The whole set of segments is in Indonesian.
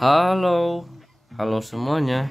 Halo, halo semuanya.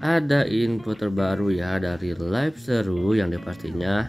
Ada info terbaru ya dari live seru yang pastinya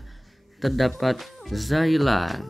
terdapat Zailan,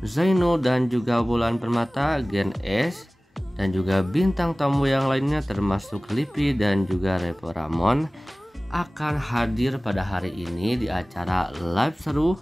Zaino dan juga Bulan Permata, Gen S dan juga bintang tamu yang lainnya termasuk Lipi dan juga Repo Ramon akan hadir pada hari ini di acara live seru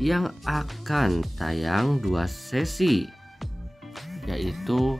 yang akan tayang dua sesi yaitu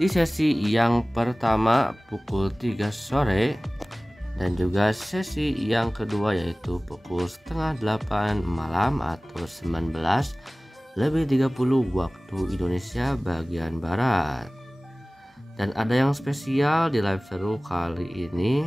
di sesi yang pertama pukul 3 sore dan juga sesi yang kedua yaitu pukul setengah 8 malam atau 19 lebih 30 waktu Indonesia bagian Barat. Dan ada yang spesial di live seru kali ini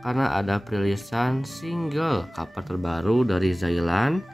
karena ada perilisan single cover terbaru dari Zailan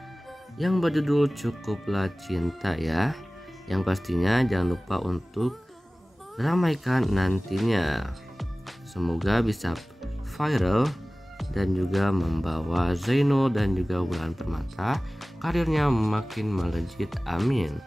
yang berjudul Cukuplah Cinta ya. Yang pastinya jangan lupa untuk ramaikan nantinya. Semoga bisa viral dan juga membawa Zaino dan juga Bulan Permata karirnya makin melejit. Amin.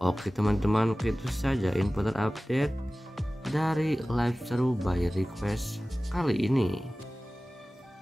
Oke teman-teman itu saja info terupdate dari live seru by request kali ini.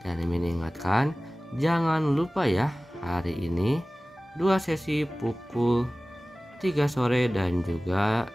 Dan ini ingatkan jangan lupa ya hari ini dua sesi pukul 3 sore dan juga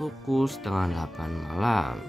pukul setengah 8 malam.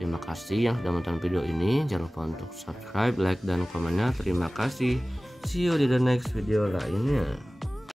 Terima kasih yang sudah menonton video ini. Jangan lupa untuk subscribe, like, dan komennya. Terima kasih. See you di the next video lainnya.